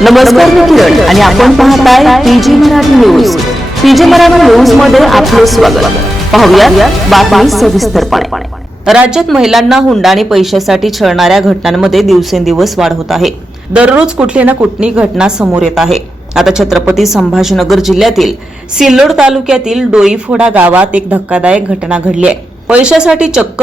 नमस्कार मी किरण आणि आपण पाहताय PG Marathi news. PG Marathi न्यूजमध्ये आपलं स्वागत. पाहूया बातमी सविस्तरपणे. राज्यात महिलांना हुंडा आणि पैशासाठी छळणाऱ्या घटनांमध्ये दिवसेंदिवस वाढ होत आहे. दररोज कुठली ना कुठली घटना समोर येत आहे. आता छत्रपती संभाजीनगर जिल्ह्यातील सिल्लोड तालुक्यातील डोईफोडा गावात एक धक्कादायक घटना घडली आहे. पैशासाठी चक्क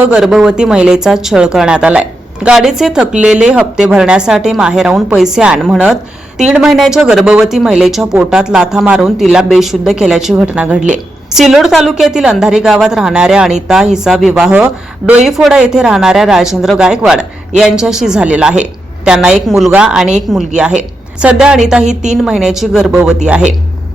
गर्भवती महिलेचा छळ करण्यात आलाय. गाडीचे थकलेले हप्ते भरण्यासाठी माहेराहून पैसे आण म्हणत तीन महिन्याच्या गर्भवती महिलेच्या पोटात लाथा मारून तिला बेशुद्ध केल्याची घटना घडली. सिल्लोड तालुक्यातील अंधारी गावात राहणाऱ्या अनिता हिचा विवाह डोईफोडा येथे राहणाऱ्या राजेंद्र गायकवाड यांच्याशी झालेला आहे. त्यांना एक मुलगा आणि एक मुलगी आहे. सध्या अनिता ही तीन महिन्याची गर्भवती आहे.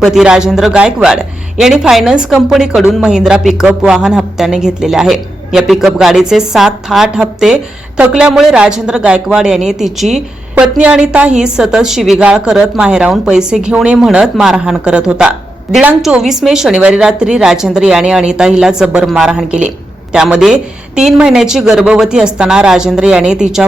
पती राजेंद्र गायकवाड यांनी फायनान्स कंपनीकडून महिंद्रा पिकअप वाहन हप्त्याने घेतलेले आहे. या पिकअप गाडीचे सात आठ हप्ते थकल्यामुळे राजेंद्र गायकवाड यांनी तिची पत्नी अनिता ही सतत शिवीगाळ करत माहेराहून पैसे घेऊन ये म्हणत मारहाण करत होता. दिनांक चोवीस मे शनिवारी रात्री राजेंद्र याने अनिता हिला जबर मारहाण केली. त्यामध्ये तीन महिन्याची गर्भवती असताना राजेंद्र याने तिच्या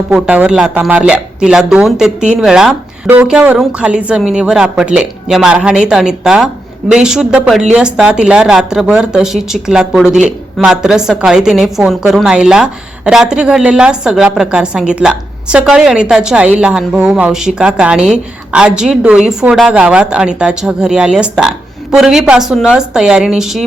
पोटावर लाता मारल्या. तिला दोन ते तीन वेळा डोक्यावरून खाली जमिनीवर आपटले. या मारहाणीत अनिता बेशुद्ध पडली असता तिला रात्रभर तशी चिखलात पडू दिली. मात्र सकाळी तिने फोन करून आईला रात्री घडलेला सगळा प्रकार सांगितला. सकाळी अनिताची आई लहान भाऊ मावशी काका आणि आजी डोईफोडा गावात अनिताच्या घरी आली असता. पूर्वीपासूनच तयारीनिशी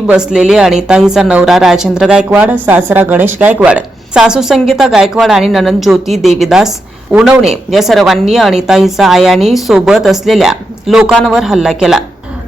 बसलेली अनिता हिचा नवरा राजेंद्र गायकवाड सासरा गणेश गायकवाड सासू संगीता गायकवाड आणि ननंद ज्योती देवीदास उणवणे या सर्वांनी अनिता हिचा आयानी सोबत असलेल्या लोकांवर हल्ला केला.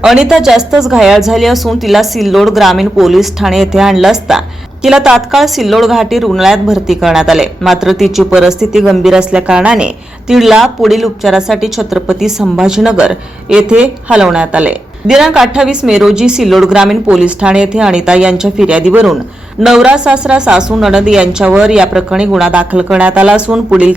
अनिता जास्तच घायाळ झाली असून तिला सिल्लोड ग्रामीण पोलीस ठाणे येथे आणलं असता. तिला तात्काळ सिल्लोड घाटी रुग्णालयात भरती करण्यात आले. मात्र तिची परिस्थिती गंभीर असल्याकारणाने तिला पुढील उपचारासाठी छत्रपती संभाजीनगर येथे हलवण्यात आले. दिनांक अठ्ठावीस मे रोजी सिल्लोड ग्रामीण पोलीस ठाणे येथे अनिता यांच्या फिर्यादीवरून नवरा सासरा सासू नणद यांच्यावर या प्रकरणी गुन्हा दाखल करण्यात आला असून पुढील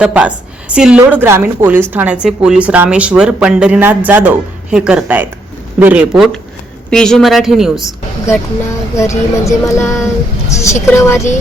तपास सिल्लोड ग्रामीण पोलीस ठाण्याचे पोलीस रामेश्वर पंढरीनाथ जाधव हे करतायत. Report PG Marathi news. घटना घरी म्हणजे मला शुक्रवारी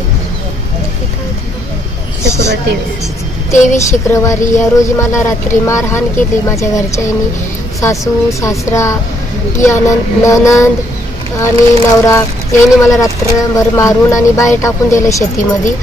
तेवीस शुक्रवारी या रोजी मला रात्री मारहाण केली माझ्या घरच्यांनी सासू सासरा या ननंद आणि नवरा यांनी मला रात्रभर मारून आणि बाहेर टाकून दिलं शेतीमध्ये.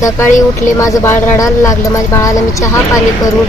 सकाळी उठले माझं बाळ रडायला लागलं. माझ्या बाळाला मी चहा पाणी करून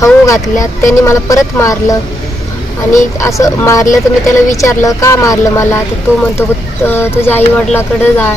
खाऊ घातल्यात. त्यांनी मला परत मारलं. आणि असं मारलं तर मी त्याला विचारलं का मारलं मला? तर तो म्हणतो तुझ्या आई वडिलाकडे जा.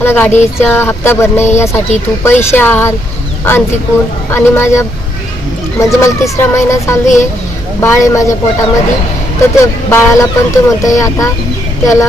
मला गाडीचा हप्ता भरणं यासाठी तू पैसे आण आण तिकून. आणि माझ्या म्हणजे मला तिसरा महिना चालू आहे बाळ आहे माझ्या पोटामध्ये. तर ते बाळाला पण तो आहे आता त्याला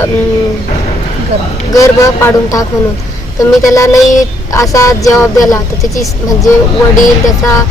गर्भ पाडून टाक म्हणून. तर मी त्याला नाही असा जबाब दिला. तर त्याची म्हणजे वडील त्याचा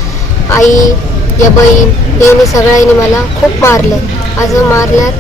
आई या बहीण यांनी सगळ्यांनी मला खूप मारलं. असं मारल्यात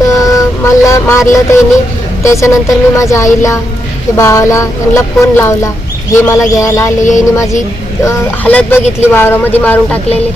तर मला मारलं त्यांनी. त्याच्यानंतर मी माझ्या आईला भावाला यांना फोन लावला. हे मला घ्यायला आले. यांनी माझी हालत बघितली. वावरामध्ये मारून टाकलेले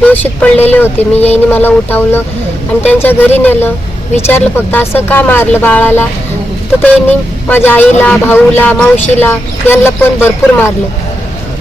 व्यवस्थित पडलेले होते. मी यांनी मला उठावलं आणि त्यांच्या घरी नेलं. विचारलं फक्त असं का मारलं बाळाला? तर त्यांनी माझ्या आईला भाऊला मावशीला यांना पण भरपूर मारलं.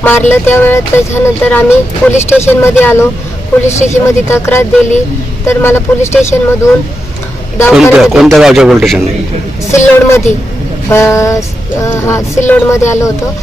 मारलं त्यावेळेत त्याच्यानंतर आम्ही पोलीस स्टेशनमध्ये आलो. पोलीस स्टेशनमध्ये तक्रार दिली. तर मला पोलीस स्टेशनमधून कोणत्या दवाखान्यामध्ये कोणत्या गावच्या पोलीस स्टेशन सिल्लोडमध्ये. अं, हा सिल्लोडमध्ये आलो होतो.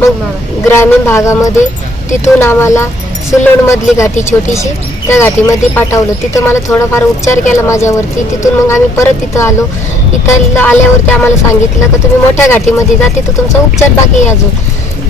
मग ग्रामीण भागामध्ये तिथून आम्हाला सिल्लोडमधली घाटी छोटीशी त्या घाटीमध्ये पाठवलं. तिथं मला थोडाफार उपचार केला माझ्यावरती. तिथून मग आम्ही परत इथं आलो. इथं आल्यावरती आम्हाला सांगितलं का तुम्ही मोठ्या घाटीमध्ये जा. तिथं तुमचा उपचार बाकी आहे अजून.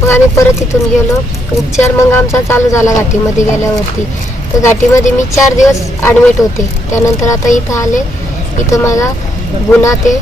मग आम्ही परत इथून गेलो. उपचार मग आमचा चालू झाला घाटीमध्ये गेल्यावरती. तर घाटीमध्ये मी चार दिवस ॲडमिट होते. त्यानंतर आता इथं आले. इथं मला गुन्हा ते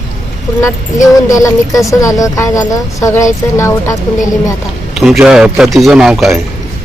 पूर्ण लिहून द्यायला मी कसं झालं काय झालं सगळ्याचं नाव टाकून दिले मी आता. तुमच्या पतीचं नाव काय?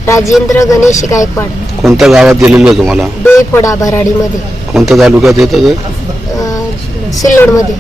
राजेंद्र गणेश गायकवाड. कोणत्या गावात दिलेलं आहे तुम्हाला? डोईफोडा भराडीमध्ये. कोणत्या तालुक्यात येतं ते? अं, सिल्लोडमध्ये.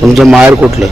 तुमचं माहेर कुठलं?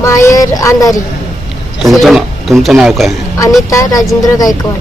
मायर अंधारी. तुमचं ना- तुमचं नाव काय? अनिता राजेंद्र गायकवाड.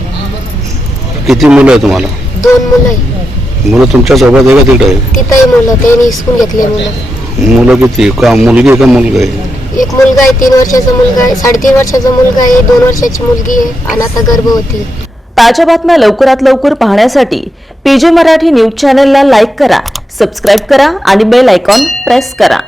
किती मुलं आहे तुम्हाला? दोन मुलं आहे मुलं तुमच्यासोबत आहे का तिकडे आहे? तिथंही मुलं त्यांनी हिसकून घेतले मुलं. मुलं किती? का मुलगी आहे का मुलगा आहे? एक मुलगा आहे तीन वर्षाचा मुलगा आहे साडेतीन वर्षाचा मुलगा आहे दोन वर्षाची मुलगी आहे आणि आता गर्भवती आहे. ताज्या बातम्या लवकरात लवकर पाहण्यासाठी पीजे मराठी न्यूज चॅनलला लाईक करा सबस्क्राईब करा आणि बेल आयकॉन प्रेस करा.